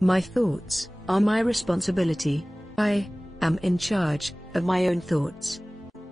My thoughts are my responsibility. I am in charge of my own thoughts.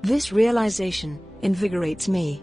This realization invigorates me.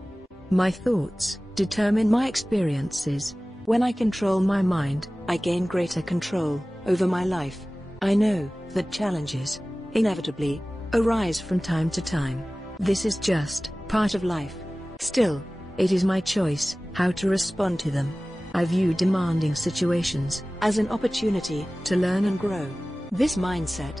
My thoughts determine my experiences. When I control my mind, I gain greater control over my life. I know that challenges inevitably arise from time to time. This is just part of life. Still, it is my choice how to respond to them. I view demanding situations as an opportunity to learn and grow. This mindset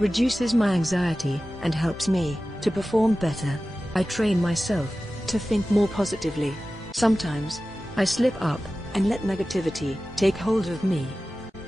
reduces my anxiety and helps me to perform better. I train myself to think more positively. Sometimes, I slip up and let negativity take hold of me.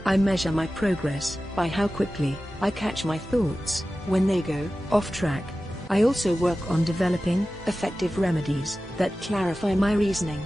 I measure my progress by how quickly I catch my thoughts when they go off track. I also work on developing effective remedies that clarify my reasoning.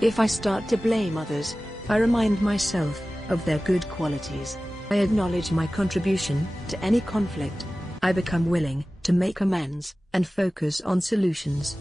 If I start to blame others, I remind myself of their good qualities. I acknowledge my contribution to any conflict. I become willing to make amends and focus on solutions.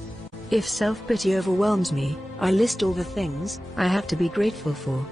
If self-pity overwhelms me, I list all the things I have to be grateful for.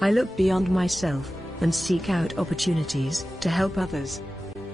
I look beyond myself and seek out opportunities to help others.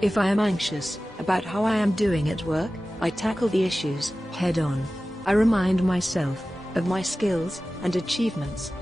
If I am anxious about how I am doing at work, I tackle the issues head on. I remind myself of my skills and achievements.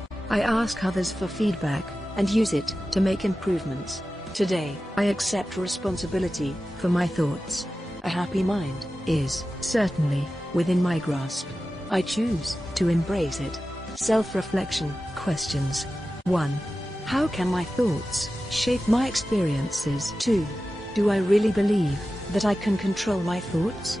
I ask others for feedback and use it to make improvements. Today, I accept responsibility for my thoughts. A happy mind is certainly within my grasp. I choose to embrace it. Self-reflection questions. 1. How can my thoughts shape my experiences? 2. Do I really believe that I can control my thoughts?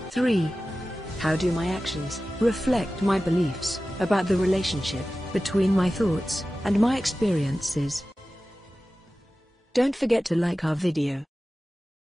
3. How do my actions reflect my beliefs about the relationship between my thoughts and my experiences? Don't forget to like our video